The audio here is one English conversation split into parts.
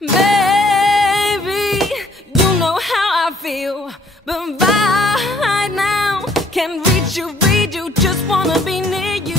Baby, you know how I feel, but right now can't reach you, read you, just wanna be near you.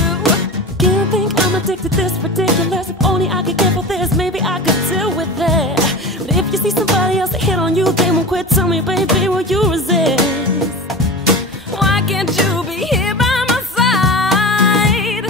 You think I'm addicted to this ridiculous? If only I could get for this, maybe I could deal with it. But if you see somebody else that hit on you, they won't quit. Tell me, baby, will you resist? Why can't you be here by my side?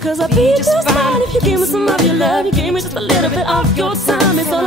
Cause I'd be just fine if you gave me some of your love. You gave me just a little bit of your time. It's all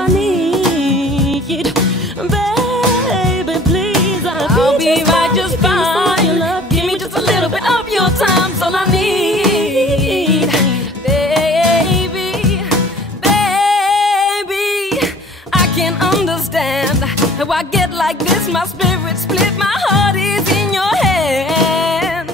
Can't understand how I get like this. My spirit split, my heart is in your hands.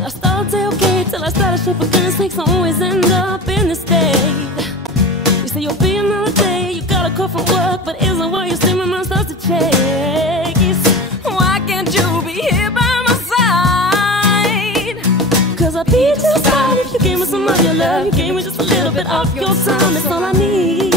I started to okay till I started shit for goodness sakes. I always end up in this state. You say you'll be another day. You gotta call from work, but isn't what you say my mind starts to chase. Why can't you be here by my side? Cause I'd be just fine if you gave me some of your love. You gave me just a little bit of your time. It's all I need.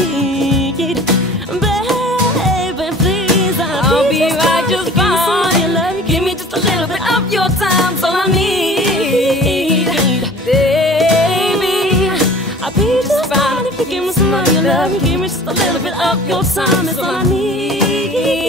Your love. Give me just a little bit of your time. It's all I need.